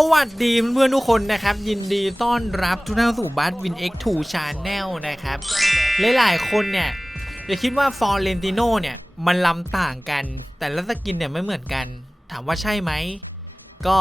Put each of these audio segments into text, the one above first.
สวัสดีเพื่อนๆทุกคนนะครับ ยินดีต้อนรับทุกท่านสู่บัสวิน X2 Channel นลนะครับหลายๆคนเนี่ยจะคิดว่าฟอร์เรนติโนเนี่ยมันลำต่างกัน แต่ละสกินเนี่ยไม่เหมือนกัน ถามว่าใช่ไหม ก็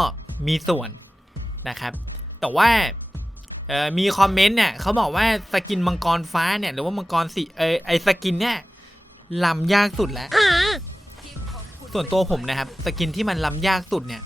มีส่วนนะครับ แต่ว่ามีคอมเมนต์เนี่ยเขาบอกว่าสกินมังกรฟ้าเนี่ยหรือว่ามังกรสีเออไอสกินเนี่ยลำยากสุดแล้ว ส่วนตัวผมนะครับ สกินที่มันลำยากสุดเนี่ย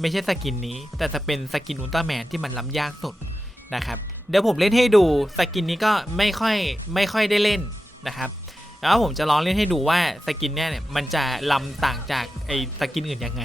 ไม่ใช่สกินนี้ แต่จะเป็นสกินอุลตร้าแมนที่มันล้ำยากสุดนะครับเดี๋ยวผมเล่นให้ดูสกินนี้ก็ไม่ค่อยไม่ค่อยได้เล่นนะครับแล้วผมจะลองเล่นให้ดูว่าสกินเนี่ยเนี่ยมันจะล้ำต่างจากไอสกินอื่นยังไง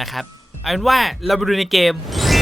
นะครับเอาเป็นว่าเราไปดูในเกม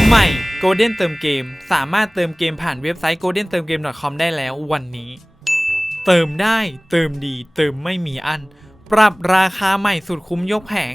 ใหม่ Golden เติมเกม สามารถเติมเกมผ่านเว็บไซต์ golden เติมเกม .com ได้แล้ววันนี้ เติมได้เติมดี เติมไม่มีอัน ปรับราคาใหม่สุดคุ้มยกแผง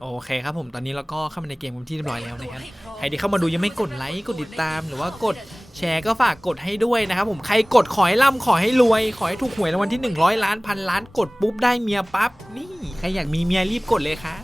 โอเคครับผมตอนนี้เราก็เข้ามาในเกมกันที่เรียบร้อยแล้วนะครับใครที่เข้ามาดูยังไม่กดไลค์กดติดตาม หรือว่ากดแชร์ก็ฝากกดให้ด้วยนะครับผมใครกดขอให้ร่ำขอให้รวย ขอให้ถูกหวยรางวัลที่ 100 ล้านพันล้านกดปุ๊บได้เมียปั๊บนี่ใครอยากมีเมียรีบกดเลยครับ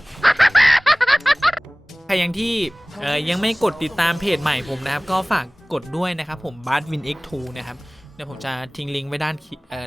ใครยังที่เออยังไม่กดติดตามเพจใหม่ผมนะครับ ก็ฝากกดด้วยนะครับผมบัสวิน X2 นะครับเดี๋ยวผมจะทิ้งลิงก์ไว้ด้าน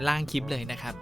ล่างคลิปเลยนะครับ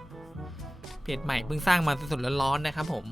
เพจใหม่เพิ่งสร้างมาสดๆร้อนๆนะครับผม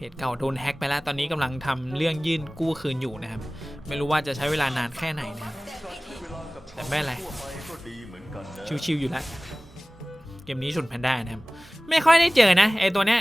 เพจเก่าโดนแฮ็กไปแล้ว ตอนนี้กำลังทำเรื่องยื่นกู้คืนอยู่นะครับ ไม่รู้ว่าจะใช้เวลานานแค่ไหนนะครับ แต่ไม่เป็นไร ชิวๆอยู่แล้ว เกมนี้ฉุนแพนด้านะครับ ไม่ค่อยได้เจอนะไอตัวเนี้ย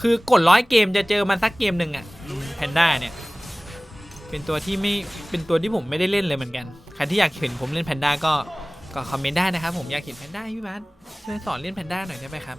คือกดร้อยเกมจะเจอมันสักเกมหนึ่งอะแพนด้าเนี่ย เป็นตัวที่ไม่เป็นตัวที่ผมไม่ได้เล่นเลยเหมือนกัน ใครที่อยากเห็นผมเล่นแพนด้าก็ก็คอมเมนต์ได้นะครับ ผมอยากเห็นแพนด้าพี่บัสช่วยสอนเล่นแพนด้าหน่อยได้ไหมครับ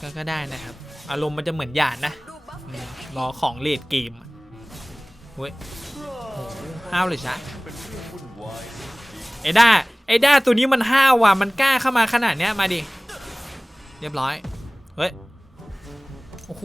ก็ก็ได้นะครับ อารมณ์มันจะเหมือนหยาดนะ รอของเลดเกมเฮ้ยโอ้โหห้าวเลยชะไอ้ด้าไอ้ด้าตัวนี้มันห้าวว่ะมันกล้าเข้ามาขนาดเนี้ยมาดิเรียบร้อยเฮ้ยโอ้โห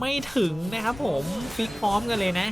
ไม่ถึงนะครับผมฟิกพร้อมกันเลยนะ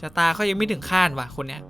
ชะตาเขายังไม่ถึงคาดว่ะคนเนี้ย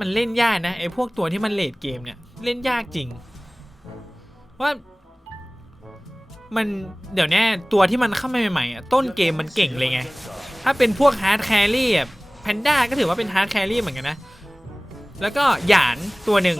มันเล่นยากนะไอ้พวกตัวที่มันเลดเกมเนี่ยเล่นยากจริง ว่า มันเดี๋ยวนี้ตัวที่มันเข้ามาใหม่ๆอะต้นเกมมันเก่งเลยไง ถ้าเป็นพวกฮาร์ดแครี่อะแพนด้าก็ถือว่าเป็นฮาร์ดแครี่เหมือนกันนะ แล้วก็หยานตัวหนึ่ง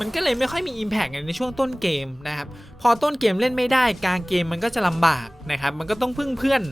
มันก็เลยไม่ค่อยมี Impact ในช่วงต้นเกมนะครับ พอต้นเกมเล่นไม่ได้กลางเกมมันก็จะลำบากนะครับ มันก็ต้องพึ่งเพื่อน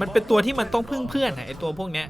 มันเป็นตัวที่มันต้องพึ่งเพื่อนไอตัวพวกเนี้ย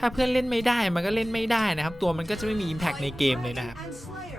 ถ้าเพื่อนเล่นไม่ได้มันก็เล่นไม่ได้นะครับ ตัวมันก็จะไม่มี Impact ในเกมเลยนะครับ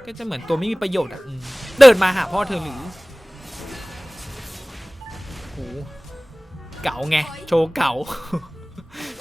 ก็จะเหมือนตัวไม่มีประโยชน์อะเดินมาหาพ่อเธอหรือโหเก่าไง โชว์เก่า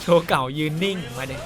โชว์เก่ายืนนิ่งมาเด็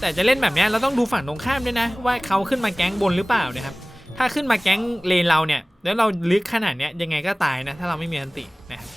แต่จะเล่นแบบนี้เราต้องดูฝั่งตรงข้ามด้วยนะ ว่าเขาขึ้นมาแก๊งบนหรือเปล่านะครับ ถ้าขึ้นมาแก๊งเลนเราเนี่ย แล้วเราลึกขนาดเนี้ยยังไงก็ตายนะ ถ้าเราไม่มีอันตินะครับ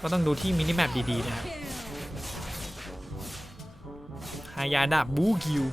ก็ต้องดูที่มินิแมปดีๆนะครับายาดาบูคิว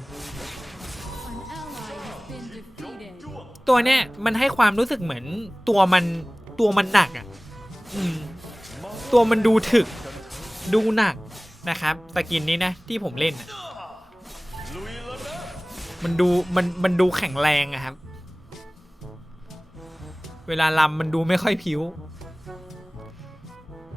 ตัวเนี้ยมันให้ความรู้สึกเหมือนตัวมันตัวมันหนักอะตัวมันดูถึก ดูหนักนะครับสกินนี้นะที่ผมเล่น มันดูมันมันดูแข็งแรงอะครับ เวลาลำมันดูไม่ค่อยผิว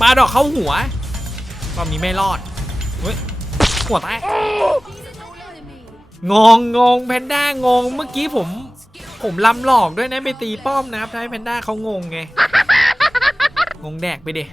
ปาดอกเข้าหัวรอบนี้ไม่รอด เฮ้ยหัวแตกงงงงแพนด้างงเมื่อกี้ผม ผมลำหลอกด้วยนะไปตีป้อมนะครับทำให้แพนด้าเขางงไงงงแดกไปดิ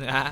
นะฮะ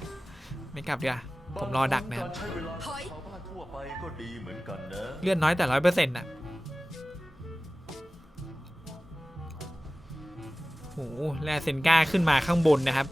ไม่กลับดีกว่าผมรอดักนะครับใช้เวลาชาวบ้านทั่วไปก็ดีเหมือนกันนะเลื่อนน้อยแต่ร้อยเปอร์เซ็นต์่ะโหแลเซนก้าขึ้นมาข้างบนนะครับ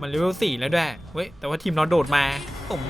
มันเลเวลสี่แล้วด้วย เว้ย แต่ว่าทีมเราโดดมาผม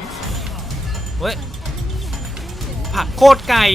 เว้ยผักโคตรไก่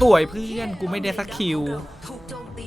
สวยเพื่อนกูไม่ได้สักคิวตี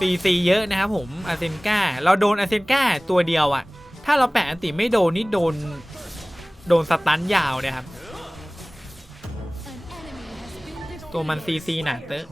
ซีซีเยอะนะครับผมอาเซนกาเราโดนอาเซนกาตัวเดียวอะถ้าเราแปะอันติไม่โดนนี่โดน โดนสตันยาวเนี่ยครับ ตัวมันซีซีหนาเตอะ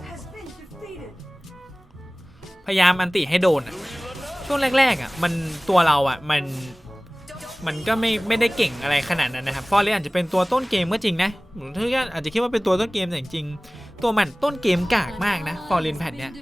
พยายามอันติให้โดนอะ ช่วงแรกๆอะมันตัวเราอะมันมันก็ไม่ไม่ได้เก่งอะไรขนาดนั้นนะครับฟอร์เรนอาจจะเป็นตัวต้นเกมก็จริงนะทุกท่านอาจจะคิดว่าเป็นตัวต้นเกมแต่จริงๆตัวมันต้นเกมกากมากนะฟอร์เรนแพทเนี้ย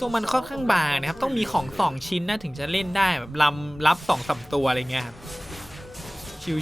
ตัวมันค่อนข้างบางนะครับต้องมีของสองชิ้นนะถึงจะเล่นได้แบบลำรับสองสาตัวอะไรเงี้ยครับ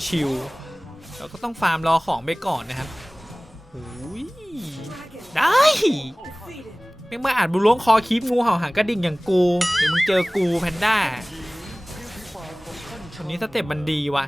ชิวๆแล้วก็ต้องฟาร์มรอของไปก่อนนะครับโอ้ยได้ ไม่มาอาจบุล้วงคอคีบงูเห่าหางกระดิ่งอย่างกูเดี๋ยวมึงเจอกูแพนด้าคนนี้สเต็ปมันดีว่ะ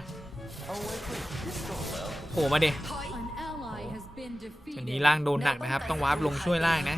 โผล่มาเดอันนี้ล่างโดนหนักนะครับ ต้องวาร์ปลงช่วยล่างนะ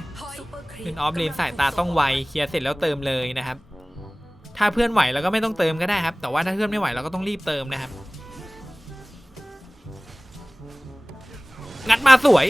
เล่นออฟเลนสายตาต้องไวเคลียร์เสร็จแล้วเติมเลยนะครับ ถ้าเพื่อนไหวเราก็ไม่ต้องเติมก็ได้ครับ แต่ว่าถ้าเพื่อนไม่ไหวเราก็ต้องรีบเติมนะครับ งัดมาสวย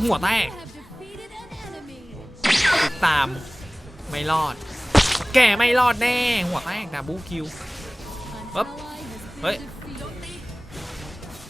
หัวแตกติดตามไม่รอด แกไม่รอดแน่ หัวแตกนะบูคิวปึ๊บเฮ้ย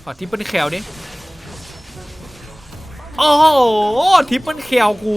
ขอทิปเปิลแคลดิโอ้โหทิปเปิลแคลกู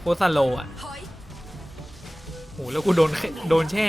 โคตรสโลอะโหแล้วกูโดนโดนแช่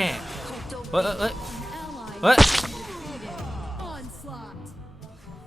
เฮ้ยเอ้ยเอ้ยเฮ้ย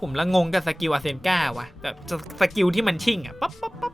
ผมละงงกับสกิลอาเซนก้าว่ะแบบสกิลที่มันชิ่งอะปั๊บปั๊บปั๊บ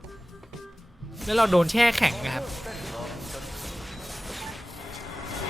แล้วเราโดนแช่แข็งนะครับ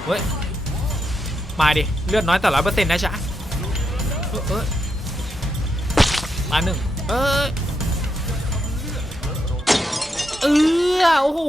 เฮ้ยมาดิ เลือดน้อยแต่ร้อยเปอร์เซ็นต์นะจ๊ะเอ้ยเอ้ยมาหนึ่งเอ้ยเออโอ้โห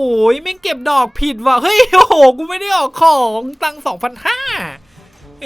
แม่งเก็บดอกผิดว่ะเฮ้ยโอ้โหกูไม่ได้ออกของตังสองพันห้า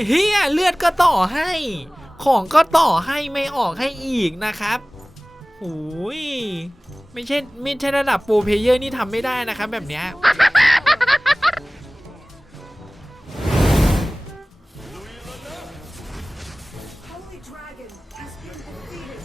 เฮียเลือดก็ต่อให้ ของก็ต่อให้ไม่ออกให้อีกนะครับโอ้ยไม่ใช่ไม่ใช่ระดับโปรเพเยอร์นี่ทำไม่ได้นะครับแบบเนี้ย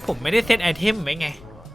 ผมไม่ได้เซตไอเทมไว้ไง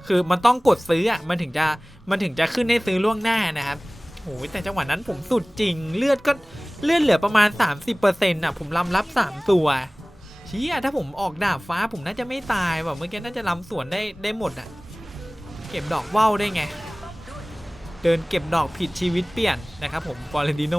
คือมันต้องกดซื้ออะ มันถึงจะ มันถึงจะขึ้นให้ซื้อล่วงหน้านะครับโอ้ยแต่จังหวะนั้นผมสุดจริง เลือดก็เลือดเหลือประมาณ 30%อะ ผมลำรับ 3 ตัว เชี่ยถ้าผมออกดาบฟ้าผมน่าจะไม่ตายแบบเมื่อกี้น่าจะลำสวนได้ได้หมดอะ เก็บดอกว่าวได้ไง เดินเก็บดอกผิดชีวิตเปลี่ยนนะครับผมฟอร์เรนติโน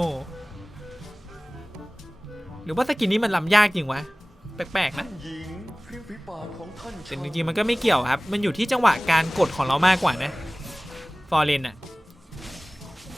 หรือว่าสกินนี้มันลำยากจริงวะ แปลกๆนะหญิงริมฝีปากของท่านแต่จริงๆมันก็ไม่เกี่ยวครับ มันอยู่ที่จังหวะการกดของเรามากกว่านะฟอร์เรนอะ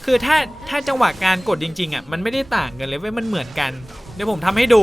คือถ้าถ้าจังหวะการกดจริงๆอะมันไม่ได้ต่างกันเลยเว้ยมันเหมือนกัน เดี๋ยวผมทำให้ดู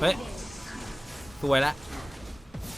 เฮ้ยสวยละ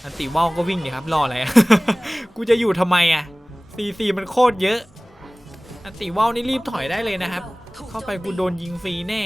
อันติว่าวก็วิ่งดิครับรออะไรอะกูจะอยู่ทำไมอะซีซีมันโคตรเยอะ อันติว่าวนี่รีบถอยได้เลยนะครับ เข้าไปกูโดนยิงฟรีแน่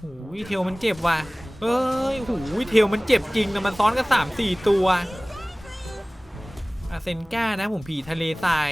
หูยเทลมันเจ็บว่ะเฮ้ยหูยเทลมันเจ็บจริงนะมันซ้อนกันสามสี่ตัวอาเซนก้านะผมผีทะเลทราย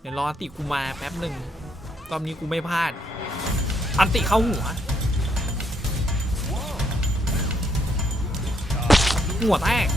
เดี๋ยวรออันติกูมาแป๊บหนึ่งรอบนี้กูไม่พลาด อันติเข้าหัว หัวแตก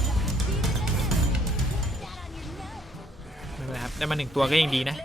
ไม่เป็นไรครับได้มาหนึ่งตัวก็ยังดีนะ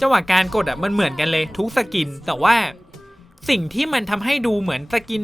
จังหวะการกดอะมันเหมือนกันเลยทุกสกิน แต่ว่าสิ่งที่มันทำให้ดูเหมือนสกิน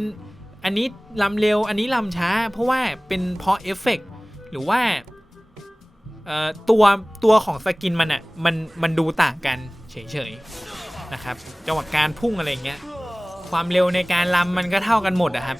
อันนี้ลำเร็วอันนี้ลำช้า เพราะว่าเป็นเพราะเอฟเฟกต์หรือว่าตัวตัวของสกินมันอะมันมันดูต่างกันเฉยๆนะครับจังหวะการพุ่งอะไรเงี้ยความเร็วในการลำมันก็เท่ากันหมดอะครับ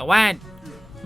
แต่ว่า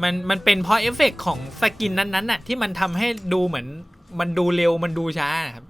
มันมันเป็นเพราะเอฟเฟกต์ของสกินนั้นๆน่ะที่มันทำให้ดูเหมือนมันดูเร็วมันดูช้านะครับ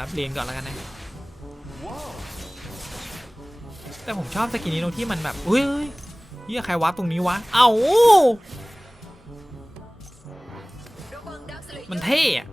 รับเลนก่อนแล้วกันนะ แต่ผมชอบสกินนี้ตรงที่มันแบบอุ้ยเฮ้ยเฮียใครวาร์ปตรงนี้วะ เอ้า มันเท่อะ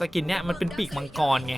สกินเนี้ยมันเป็นปีกมังกรไง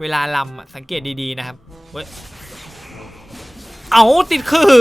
เวลาลำอะสังเกตดีๆนะครับ เว้ย เอาติดคือ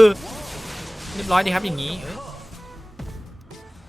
เรียบร้อยดีครับอย่างนี้อ้ย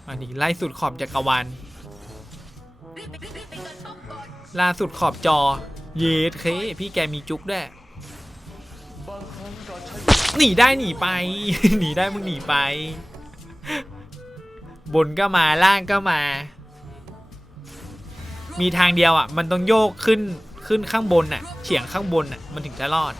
มาดิไล่สุดขอบจักรวาลล่าสุดขอบจอ เยดเค พี่แกมีจุกด้วยหนีได้หนีไปหนีได้มึงหนีไป บนก็มาล่างก็มา มีทางเดียวอะ มันต้องโยกขึ้นขึ้นข้างบนอะ เฉียงข้างบนอะ มันถึงจะรอด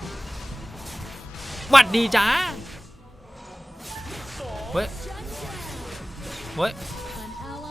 หวัดดีจ้า เฮ้ย เฮ้ย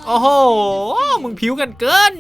โอ้โห มึงผิวกันเกิน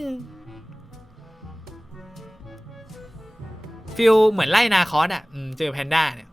ฟิลเหมือนไล่นาคอสอะเจอแพนด้าเนี่ย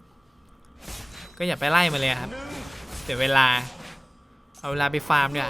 ก็อย่าไปไล่มาเลยครับ เสียเวลา เอาเวลาไปฟาร์มเนี่ย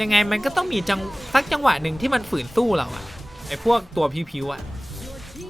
ยังไงมันก็ต้องมีจังสักจังหวะหนึ่งที่มันฝืนสู้เราอะไอพวกตัวพิวๆอะ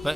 But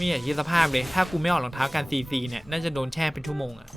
ไม่อยากคิดสภาพเลย ถ้ากูไม่ออกรองเท้ากันซีซีเนี่ย น่าจะโดนแช่เป็นชั่วโมงอะ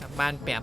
กลับบ้านแป๊บ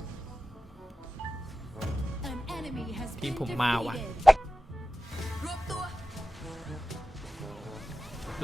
ทีมผมมาว่ะ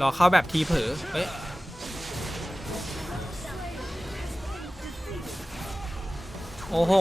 รอเข้าแบบทีเผลอเฮ้ยโอ้โห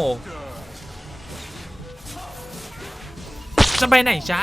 จะไปไหนจ๊ะ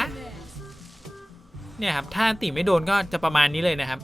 เนี่ยครับ ถ้าติไม่โดนก็จะประมาณนี้เลยนะครับ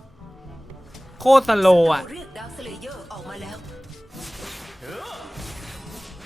โคตรสโลว์อะ เรียกดาวสเลเยอร์ออกมาแล้ว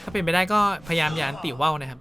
ถ้าเป็นไปได้ก็พยายามอย่าอันติว่าวนะครับ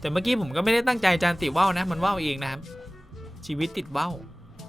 แต่เมื่อกี้ผมก็ไม่ได้ตั้งใจจะอันติว่าวนะ มันว่าวเองนะครับ ชีวิตติดว่าว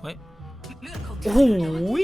เฮ้ย เลือดของโอ้โห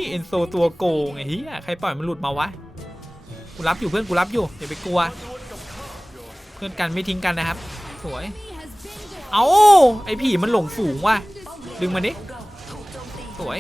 เอนโซตัวโกงไอ้เหี้ยใครปล่อยมันหลุดมาวะ กูรับอยู่เพื่อนกูรับอยู่อย่าไปกลัว เพื่อนกันไม่ทิ้งกันนะครับ สวย เอาไอ้ผีมันหลงสูงว่ะ ดึงมาดิของเราถูกโจมตีสวย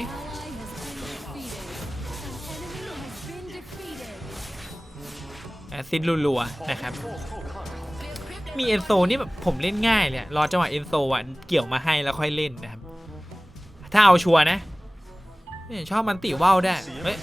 แอซิดรัวๆนะครับ มีเอนโซนี่แบบผมเล่นง่ายเลยรอจังหวะเอนโซอะเกี่ยวมาให้แล้วค่อยเล่นนะครับ ถ้าเอาชัวร์นะเนี่ยชอบมันติว่าวได้เฮ้ย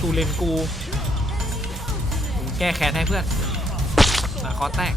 ตูเลนกูแก้แค้นให้เพื่อนมาคอแตก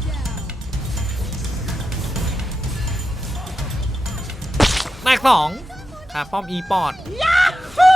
แตกสองขาป้อมอีปอดศัตรู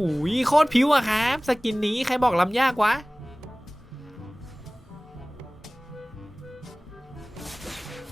หูยโคตรผิวอะครับ สกินนี้ใครบอกลำยากวะ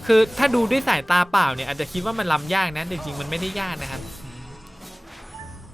คือถ้าดูด้วยสายตาเปล่าเนี่ยอาจจะคิดว่ามันลำยากนะแต่จริงมันไม่ได้ยากนะครับ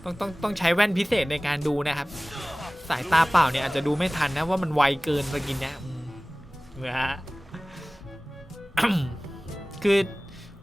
ต้องต้องต้องใช้แว่นพิเศษในการดูนะครับ สายตาเปล่าเนี่ยอาจจะดูไม่ทันนะว่ามันไวเกินสกินเนี้ยอืมนะฮะคือ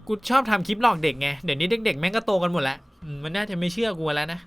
กูชอบทำคลิปหลอกเด็กไงเดี๋ยวนี้เด็กๆแม่งก็โตกันหมดแล้วมันน่าจะไม่เชื่อกูแล้วนะ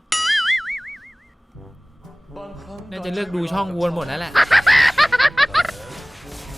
น่าจะเลือกดูช่องกูกันหมดแล้วแหละ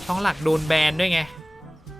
ช่องหลักโดนแบนด้วยไง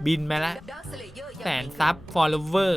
บินไปแล้วดาวสเลเยอร์ยังแสนซับ follower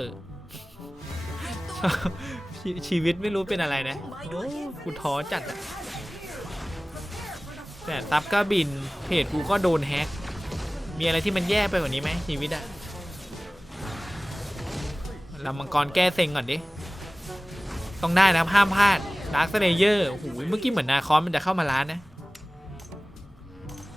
ชชีวิตไม่รู้เป็นอะไรนะโอ้กูท้อจัดอะแสนซับก็บิน เพจกูก็โดนแฮ็กมีอะไรที่มันแย่ไปกว่านี้ไหมชีวิตอะลำมังกรแก้เซ็งก่อนดิ ต้องได้นะครับห้ามพลาด ดาร์คเลเยอร์โอ้โหเมื่อกี้เหมือนนาคอนมันจะเข้ามาร้านนะ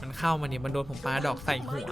มันเข้ามาเนี่ยมันโดนผมปาดอกใส่หัว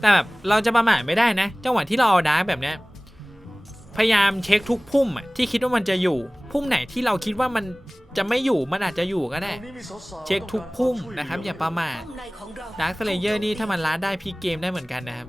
แต่แบบเราจะประมาทไม่ได้นะ จังหวะที่เราเอาดาร์กแบบเนี้ย พยายามเช็คทุกพุ่มอะที่คิดว่ามันจะอยู่ พุ่มไหนที่เราคิดว่ามันจะไม่อยู่ มันอาจจะอยู่ก็ได้ เช็คทุกพุ่มนะครับ อย่าประมาทดาร์คเลเยอร์นี่ถ้ามันล้านได้พีเกมได้เหมือนกันนะครับ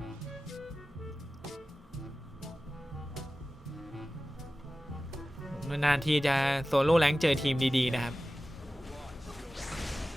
นานๆทีจะโซโล่แรงค์เจอทีมดีๆนะครับ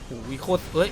โอ้ยโคตรเอ้ย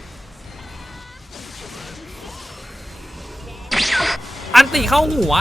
อันติเข้าหัว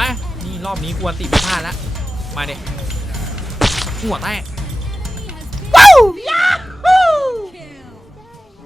นี่รอบนี้กวนติไม่พลาดละ มาเด็หัวแตกว้าวยาฮู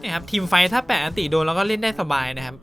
นี่ครับ ทีมไฟท์ถ้าแปะอันติโดนแล้วก็เล่นได้สบายนะครับ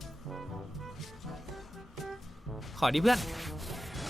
ขอดิเพื่อน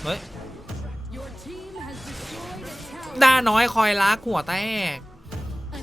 เฮ้ย ด้าน้อยคอยลักหัวแตก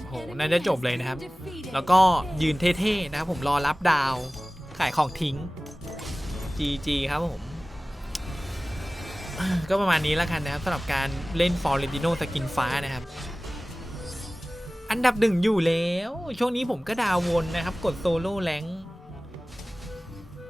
โหโหน่าน่าจะจะจจบบเลเลยยนะนะคครัรับบแล้แล้ววก็ก็ยืนเท่ๆนะครับผมรอรับดาว ขายของทิ้ง GG ครับผม ก็ประมาณนี้แล้วกันนะครับสำหรับการเล่นฟอร์เรนติโนสกินฟ้านะครับ อันดับหนึ่งอยู่แล้ว ช่วงนี้ผมก็ดาววนนะครับ กดโซโล่แรงค์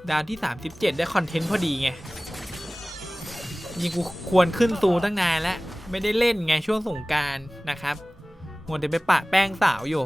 ดาวที่ 37 ได้คอนเทนต์พอดีไงยิงกูควรขึ้นตูตั้งนานแล้ว ไม่ได้เล่นไงช่วงสงการนะครับมัวแต่ไปปะแป้งสาวอยู่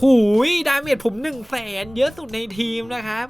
หูยดาเมจผมหนึ่งแสนเยอะสุดในทีมนะครับ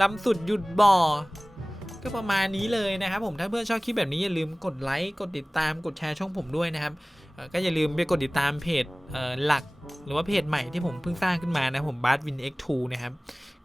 ลำสุดหยุดบ่อ ก็ประมาณนี้เลยนะครับผมถ้าเพื่อนชอบคลิปแบบนี้อย่าลืมกดไลค์กดติดตามกดแชร์ช่องผมด้วยนะครับ ก็อย่าลืมไปกดติดตามเพจเหลักหรือว่าเพจใหม่ที่ผมเพิ่งสร้างขึ้นมานะผมบัสวิน X2 นะครับ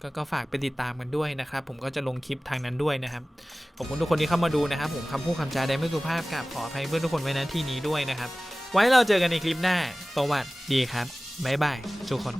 ก็ก็ฝากไปติดตามกันด้วยนะครับ ผมก็จะลงคลิปทางนั้นด้วยนะครับขอบคุณทุกคนที่เข้ามาดูนะครับ ผมคำพูดคำจาใดไม่สุภาพกับขออภัยเพื่อนทุกคนไว้ณที่นี้ด้วยนะครับ ไว้เราเจอกันในคลิปหน้าสวัสดีครับบ๊ายบายทุกคน